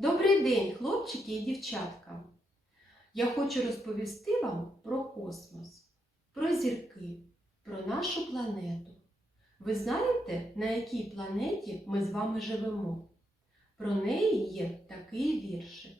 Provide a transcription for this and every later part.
Добрий день, хлопчики і дівчатка! Я хочу розповісти вам про космос, про зірки, про нашу планету. Ви знаєте, на якій планеті ми з вами живемо? Про неї є такий віршик.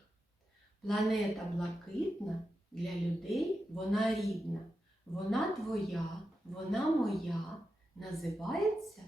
Планета блакитна для людей вона рідна. Вона твоя, вона моя, називається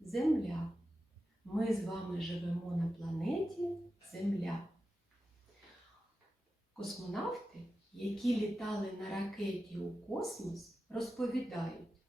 Земля. Ми з вами живемо на планеті. Космонавти, які літали на ракеті у космос, розповідають,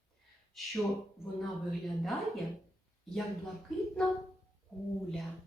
що вона виглядає як блакитна куля,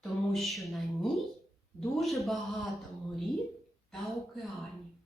тому що на ній дуже багато морів та океанів,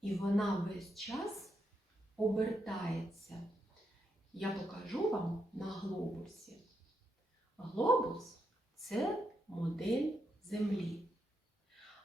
і вона весь час обертається. Я покажу вам на глобусі. Глобус це модель Землі.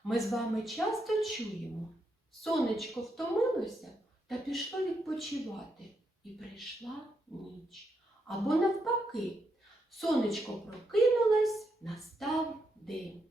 Ми з вами часто чуємо, сонечко втомилося та пішло відпочивати, і прийшла ніч. Або навпаки, сонечко прокинулось, настав день.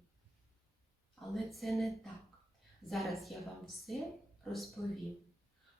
Але це не так. Зараз я вам все розповім.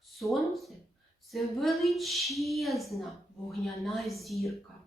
Сонце це величезна вогняна зірка.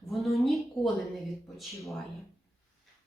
Воно ніколи не відпочиває.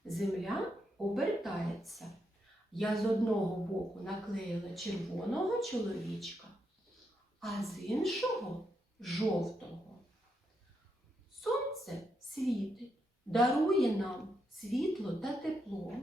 Земля обертається. Я з одного боку наклеїла червоного чоловічка, а з іншого жовтого. Сонце світить, дарує нам світло та тепло.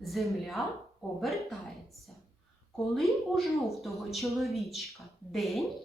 Земля обертається. Коли у жовтого чоловічка день,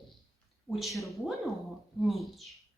у червоного ніч.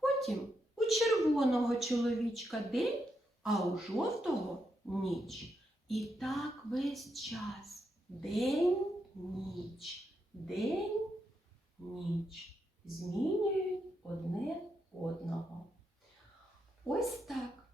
Потім у червоного чоловічка день, а у жовтого ніч. І так весь час. День, ніч, день, ніч. Змінюють одне одного. Ось так.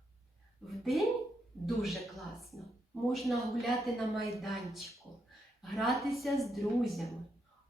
Вдень дуже класно. Можна гуляти на майданчику, гратися з друзями.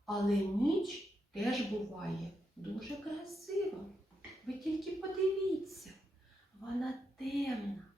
Але ніч теж буває дуже красива. Ви тільки подивіться, вона темна.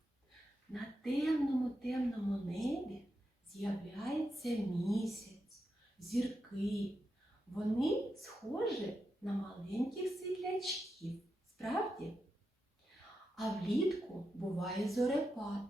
На темному темному небі з'являється місяць, зірки. Вони схожі на маленьких світлячків, справді? А влітку буває зорепад.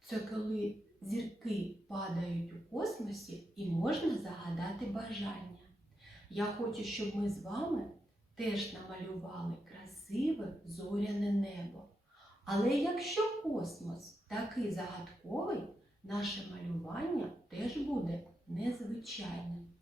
Це коли зірки падають у космосі і можна загадати бажання. Я хочу, щоб ми з вами теж намалювали красиве зоряне небо. Але якщо космос такий загадковий, наше малювання теж буде незвичайним.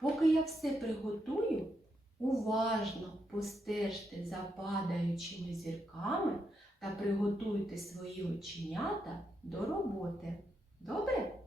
Поки я все приготую, уважно постежте за падаючими зірками та приготуйте свої оченята до роботи. Добре?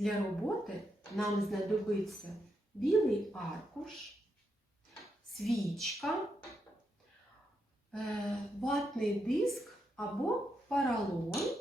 Для роботи нам знадобиться білий аркуш, свічка, е, ватний диск або паралон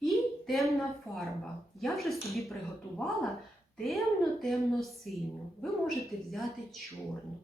і темна фарба. Я вже собі приготувала темно-темно синю. Ви можете взяти чорну.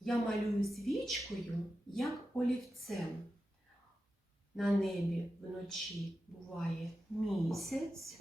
Я малюю свічкою як олівцем. На небі вночі буває місяць.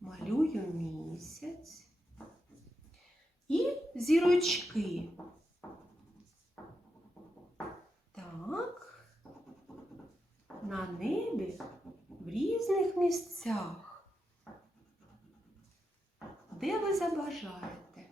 Малюю місяць і зірочки. Так, на небі в різних місцях. Де ви забажаєте?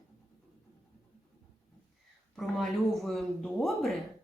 Промальовуємо добре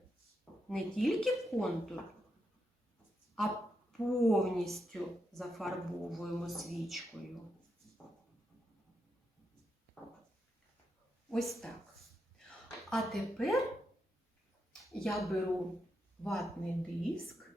не тільки контур, а повністю зафарбовуємо свічкою. Ось так. А тепер я беру ватний диск,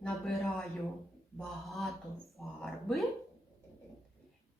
набираю багато фарби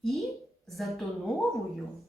і затоновую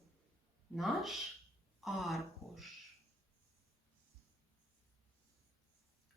наш аркуш.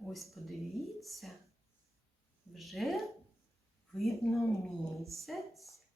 Ось подивіться, вже видно місяць.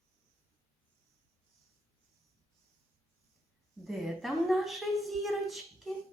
Де там наші зірочки?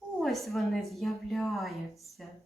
Ось вони з'являються.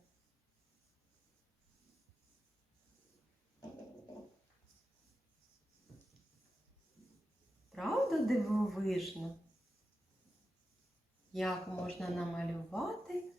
Правда дивовижно? Як можна намалювати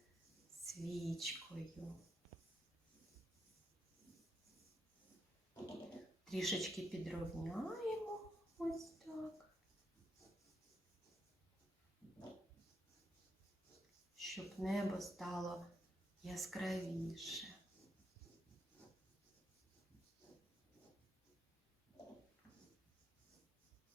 свічкою? Трішечки підровняємо ось так. Щоб небо стало яскравіше.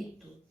І тут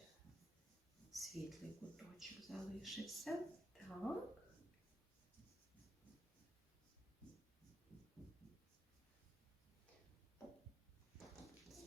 світлий куточок залишився. Так.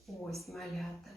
Ось малята.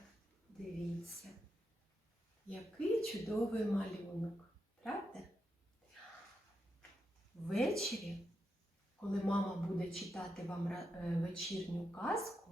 Дивіться. Який чудовий малюнок, правда? Ввечері, коли мама буде читати вам е, вечірню казку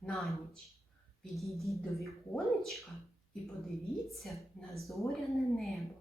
на ніч, підійдіть до віконечка і подивіться на зоряне небо.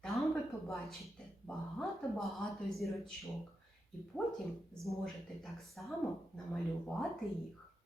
Там ви побачите багато-багато зірочок, і потім зможете так само намалювати їх.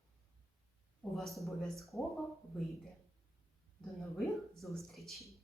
У вас обов'язково вийде. До нових зустрічей!